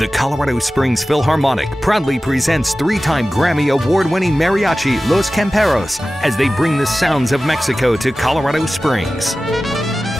The Colorado Springs Philharmonic proudly presents three time Grammy Award winning mariachi Los Camperos as they bring the sounds of Mexico to Colorado Springs.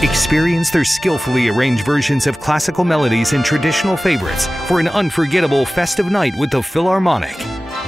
Experience their skillfully arranged versions of classical melodies and traditional favorites for an unforgettable festive night with the Philharmonic.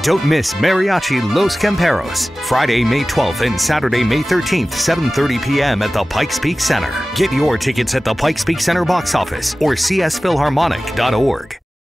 Don't miss Mariachi Los Camperos, Friday, May 12th and Saturday, May 13th, 7:30 p.m. at the Pikes Peak Center. Get your tickets at the Pikes Peak Center box office or csphilharmonic.org.